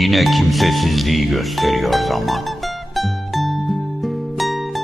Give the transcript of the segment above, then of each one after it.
Yine kimsesizliği gösteriyor zaman.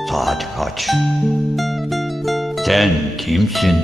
Saat kaç? Sen kimsin?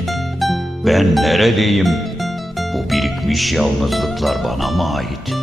Ben neredeyim? Bu birikmiş yalnızlıklar bana mı ait?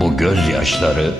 Bu gözyaşları,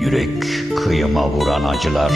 yürek kıyıma vuran acılar,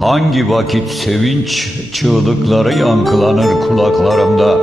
hangi vakit sevinç çığlıkları yankılanır kulaklarımda?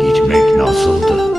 Gitmek nasıldı?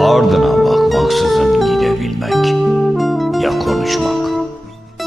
Ardına bakmaksızın gidebilmek ya konuşmak.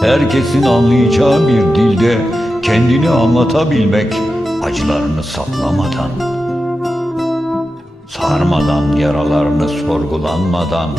Herkesin anlayacağı bir dilde kendini anlatabilmek, acılarını saklamadan, sarmadan yaralarını sorgulanmadan,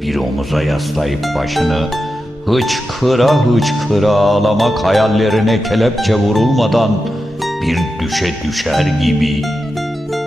bir omuza yaslayıp başını hıçkıra hıçkıra ağlamak hayallerine kelepçe vurulmadan bir düşe düşer gibi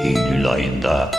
Eylül ayında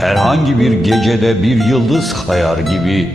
herhangi bir gecede bir yıldız kayar gibi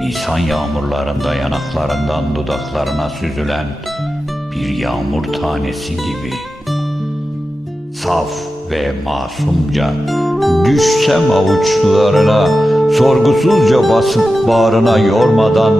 Nisan yağmurlarında yanaklarından dudaklarına süzülen bir yağmur tanesi gibi. Saf ve masumca düşsem avuçlarına sorgusuzca basıp bağrına yormadan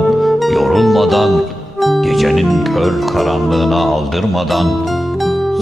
yorulmadan gecenin kör karanlığına aldırmadan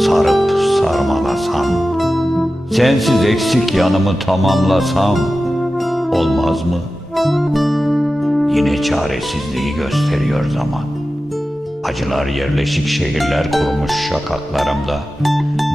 sarıp sarmalasam sensiz eksik yanımı tamamlasam olmaz mı? Yine çaresizliği gösteriyor zaman. Acılar yerleşik şehirler kurmuş şakaklarımda.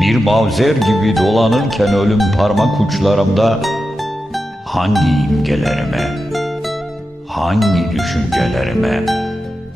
Bir mavzer gibi dolanırken ölüm parmak uçlarımda. Hangi imgelerime, hangi düşüncelerime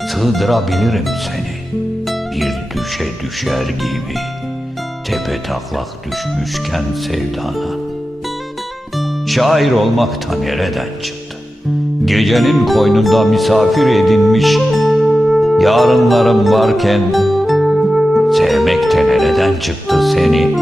sığdırabilirim seni? Bir düşe düşer gibi tepe taklak düşmüşken sevdana. Şair olmak da nereden çıktı? Gecenin koynunda misafir edinmiş yarınlarım varken sevmek de nereden çıktı seni?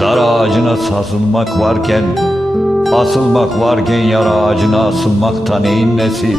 Dar ağacına sazılmak varken asılmak varken yar ağacına asılmak da neyin nesi?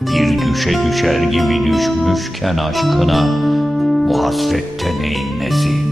Bir düşe düşer gibi düşmüşken aşkına bu hasrette neyin nesi?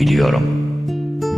Biliyorum,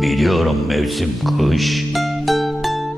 biliyorum mevsim kış.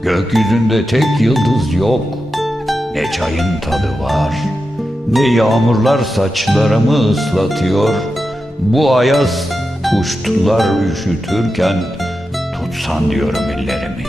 Gökyüzünde tek yıldız yok. Ne çayın tadı var, ne yağmurlar saçlarımı ıslatıyor. Bu ayaz kuştular üşütürken tutsan diyorum ellerimi.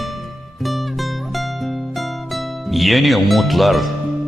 Yeni umutlar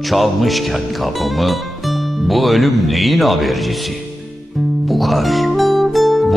çalmışken kapımı, bu ölüm neyin habercisi? Bu kar,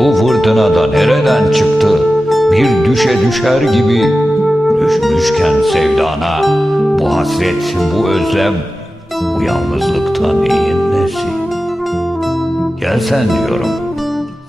bu fırtınada nereden çıktı? Bir düşe düşer gibi düşmüşken sevdana, bu hasret, bu özlem, bu yalnızlıkta neyin nesi? Gelsen diyorum,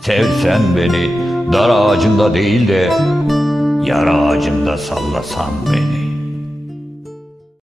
sevsen beni, dar ağacında değil de, yar ağacında sallasan beni.